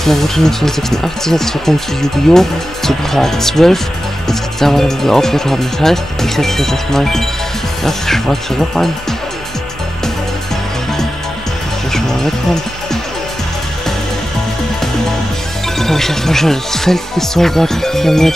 ist Naruto 1986, jetzt willkommen zu Yu-Gi-Oh! zu Part 12. Jetzt geht's da weiter, wo wir aufgehört haben. Das heißt, ich setze jetzt erstmal das schwarze Loch an. Dass das schon mal wegkommt. Jetzt habe ich erstmal schon das Feld gesäubert damit.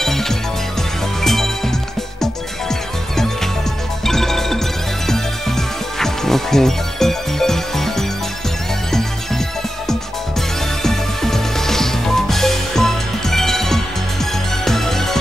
Okay.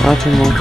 Warte mal.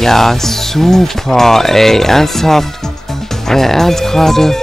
Ja, super, ey. Ernsthaft? Euer Ernst gerade?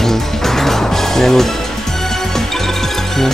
Hm. Sehr gut. Ja.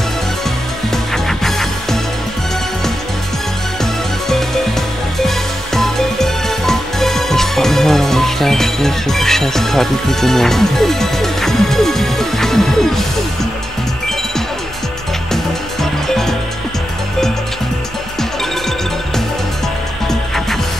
Ich frage mich mal, warum ich da ständig solche Scheißkarten kriege.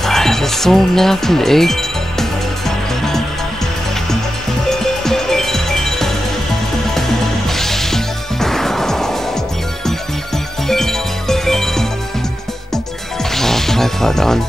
Ah, Das ist so nervend, ey. Halt an.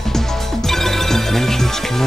Menschenskinder.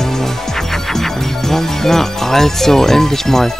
Na, also, endlich mal.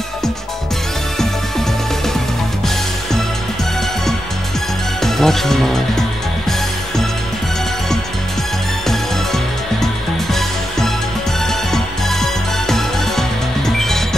Warte mal.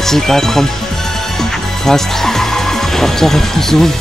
Ist egal, komm. Passt. Hauptsache Fusion.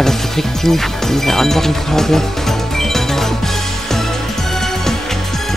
Das kriegt mich diese anderen Tage.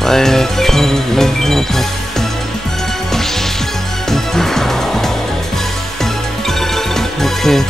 Weil schon mein Hund hat. Mhm. Okay.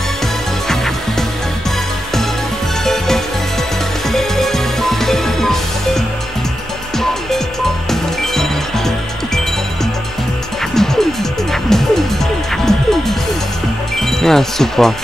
Ja, super.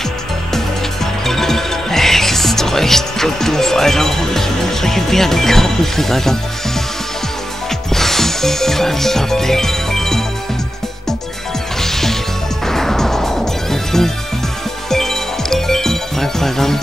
So doof, Alter. Warum ich immer solche werten Karten krieg, Alter. Ernsthaft, ey. Mhm. Einfach dann.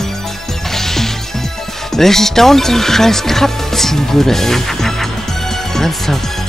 Wenn ich nicht dauernd so scheiß Karten ziehen würde, ey. Ernsthaft.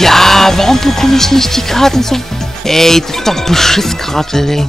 Ja, warum bekomme ich nicht die Karten so... Ey, das ist doch Beschiss gerade, ey.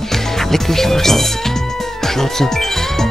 Leck mich mal das Schnauze.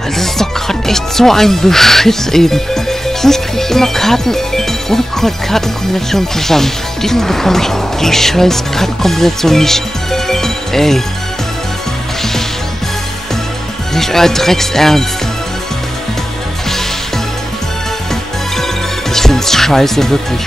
Also das ist doch gerade echt so ein Beschiss eben. Sonst kriege ich immer Karten, gute Ko- Kartenkombinationen zusammen. Diesen bekomme ich die scheiß Kartenkombination nicht. Ey. Nicht euer Drecksernst. Ich find's scheiße, wirklich.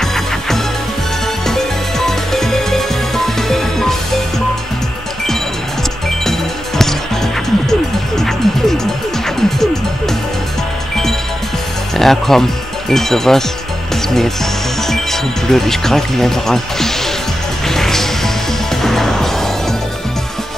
Ja, komm. Wisst ihr was? Das ist mir jetzt zu blöd. Ich greife mich einfach an.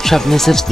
Ich habe mir selbst.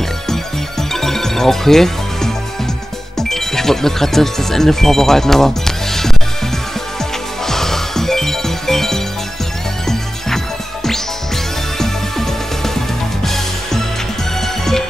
Okay. Ich wollte mir gerade selbst das Ende vorbereiten, aber...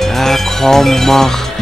Ja, komm, mach.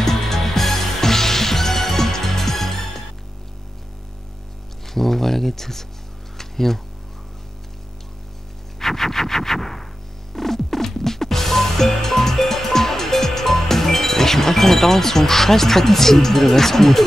Jetzt. Hier. Wenn ich am Anfang dauernd so einen Scheißdreck ziehen würde, wär's gut.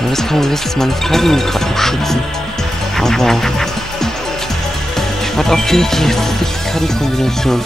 Ja, das kann man wenigstens meine Verteidigung gerade noch schützen. Aber ich warte auf die richtige Kartenkombination.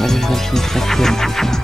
Bei dem ganzen Dreck hier.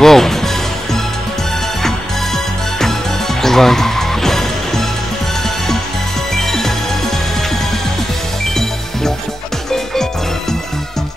Wow. Egal.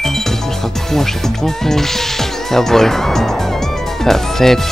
Ich muss mal gucken, was steht Torfällen. Jawohl. Perfekt.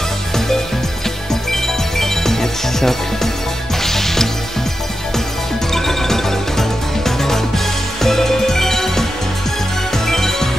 Jetzt zack.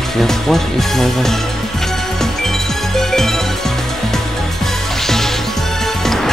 Ich bin ja froh, dass ich mal was.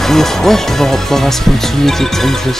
Ich ja froh, dass überhaupt mal was funktioniert jetzt endlich.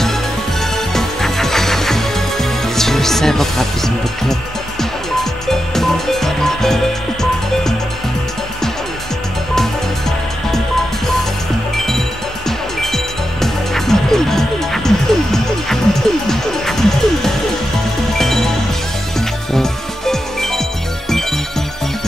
Das für mich selber gerade ein bisschen bekloppt.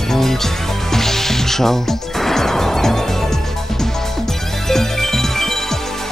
Und ciao.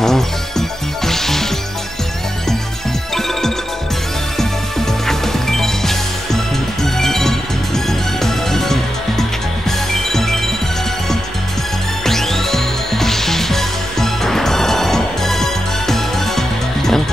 Ja.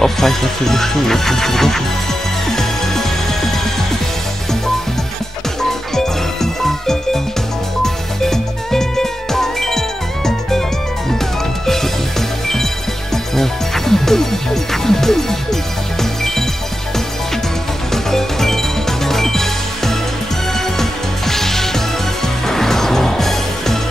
Aufzeichner für geschrieben, das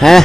Hä?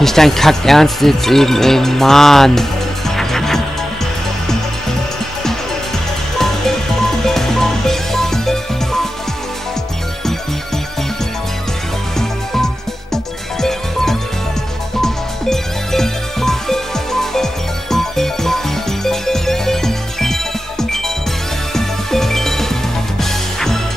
Nicht dein Kack Ernst jetzt eben, ey, Mann.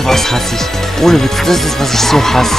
Sowas hasse ich. Ohne Witz, das ist, was ich so hasse.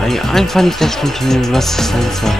Weil die einfach nicht das funktioniert, was es sein soll.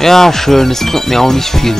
Ja, schön, es bringt mir auch nicht viel.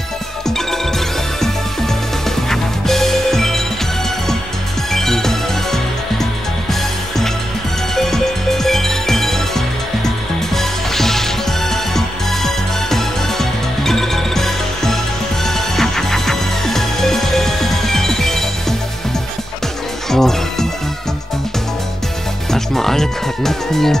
Erstmal alle Karten von hier.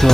So.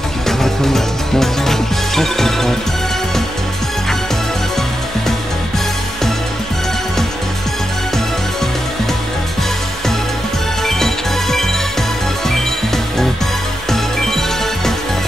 Die Karte, das ist glaube ich Checkpoint.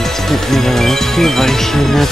Jetzt bringt mir da nicht viel, weil ich hier nicht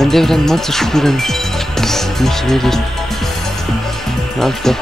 wenn der wieder ein Monster spielt, dann nicht richtig. Glaub ich doch.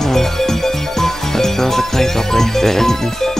Ja. Das kann ich auch gleich beenden.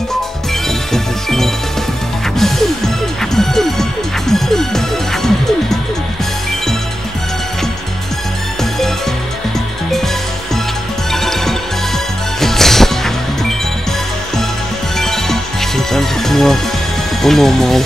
Unnormal.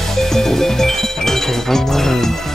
Okay, rein mal rein. Ja,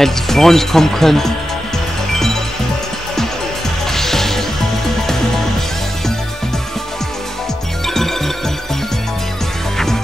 Hätte sie vorher nicht kommen können.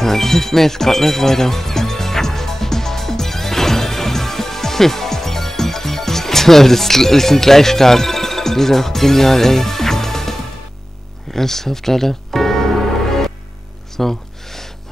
Das hilft mir jetzt gerade nicht weiter. Hm. das, die sind gleich stark. Die genial, ey. Ernsthaft, Alter. So.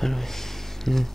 Hallo. Hm.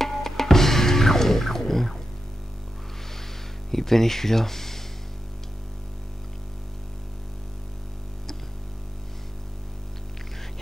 Hier bin ich wieder.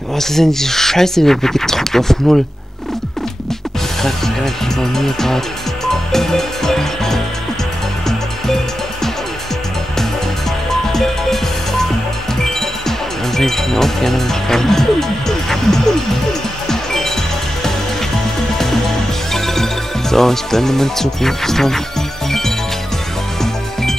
Ja, was ist denn diese Scheiße wieder gedruckt auf Null? Gerade gleich bei mir gerade. Dann will ich ihn auch gerne entspannen. So, ich beende meinen Zug. Bis dann.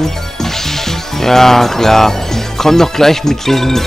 Mhm. Ja, klar. Komm doch gleich mit den. Äh.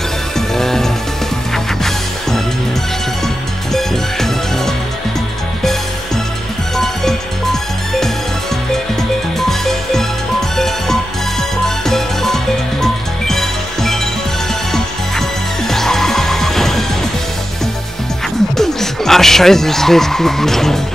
Ah, scheiße, das wäre jetzt gut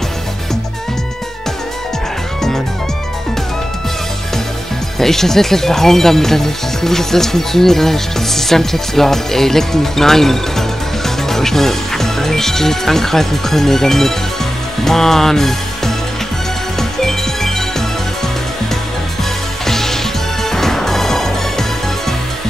ich das jetzt verhauen damit, dann ist es gut, dass das funktioniert, dann ich das Gesamttext gehabt, ey, leck mich, nein. Hab ich mal, ich die jetzt angreifen können, damit. Mann.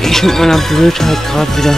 Ich mit meiner Blödheit gerade wieder.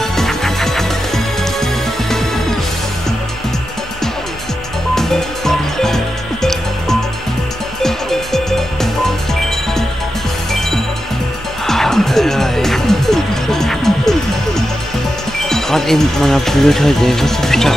Gerade eben mit meiner Blödheit, ey. Was hab ich da?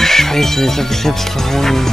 Scheiße, jetzt hab ich selbst verhauen.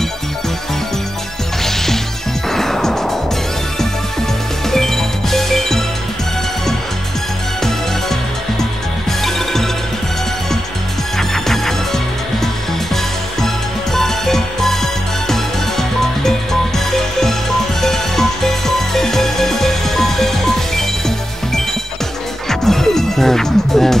Bam, bam,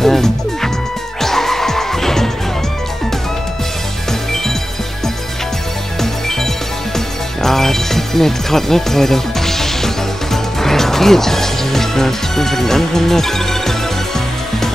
bam. Ja, das sieht mir jetzt gerade nicht weiter. Ja, spiele jetzt nicht mehr. Ich bin bei den anderen nicht.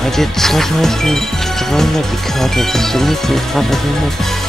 Weil die 2300 die Karte, das ist nicht mehr gerade nicht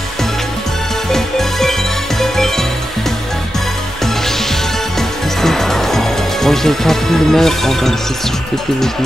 Wo ich ein paar Punkte mehr habe, das ist zu spät gewesen.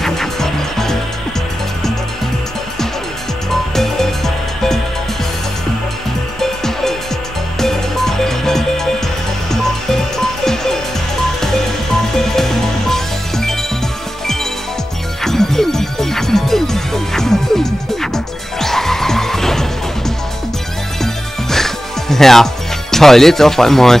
Ja, toll, jetzt auf einmal.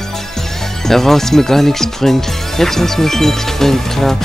Ja, was mir gar nichts bringt. Jetzt, was mir nichts bringt, klar.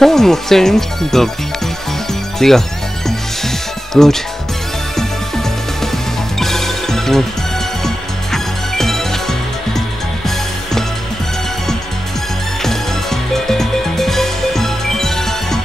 Oh, nur 10 Münzen, glaube ich. Digga. Gut. Gut.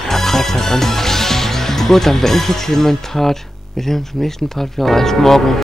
Ja, greif halt an. Gut, dann beende ich jetzt hier meinen Part. Wir sehen uns im nächsten Part wieder. Bis morgen.